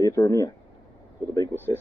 Aí turminha, tudo bem com vocês?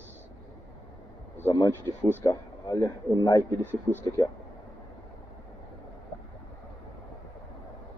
Os amantes de Fusca, olha o naipe desse Fusca aqui, ó.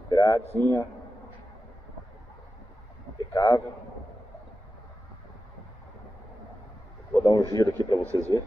Gradezinha, impecável. Vou dar um giro aqui para vocês verem.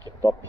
Que top.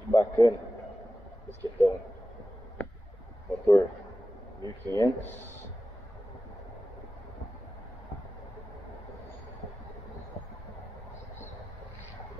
Que bacana. Esse um motor 1500.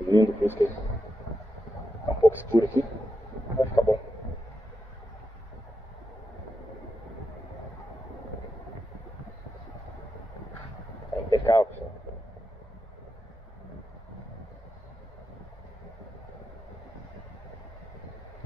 Lindo, por isso que tá um pouco escuro aqui. Vai ficar bom. Tá impecável, pessoal.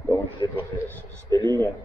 Então, vamos dizer pra vocês, espelhinha,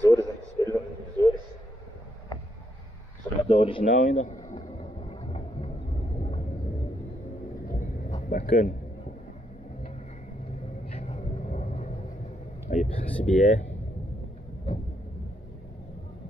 retrovisores, né? Espelho retrovisores. Solidão original ainda. Bacana. Aí, CBE.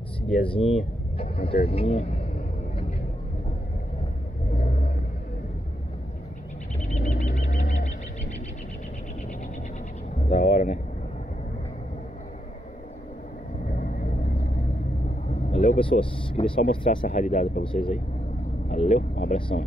CBEzinho, lanterninha. Da hora, né? Valeu, pessoas. Queria só mostrar essa raridade pra vocês aí. Valeu, um abração.